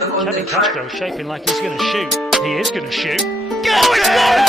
Quevin Castro shaping like he's going to shoot. He is going to shoot. oh, it's one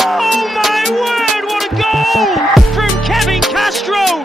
Oh my word! What a goal from Quevin Castro!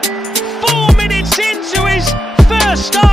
Four minutes into his first start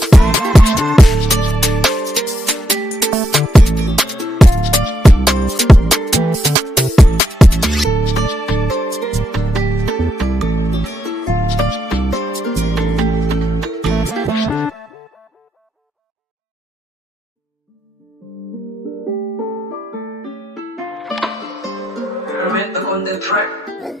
on the track.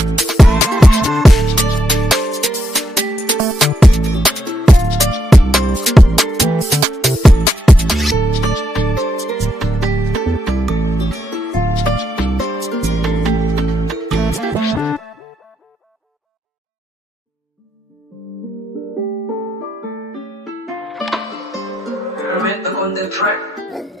On the track.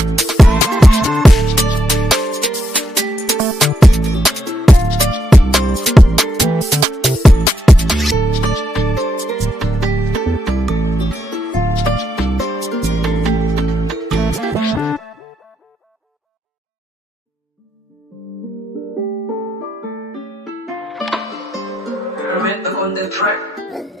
the track.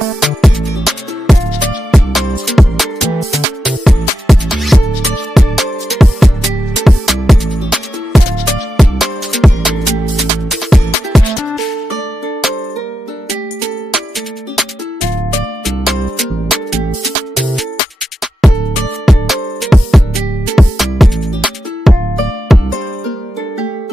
Remain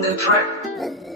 the track.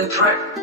The track.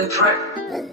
The track.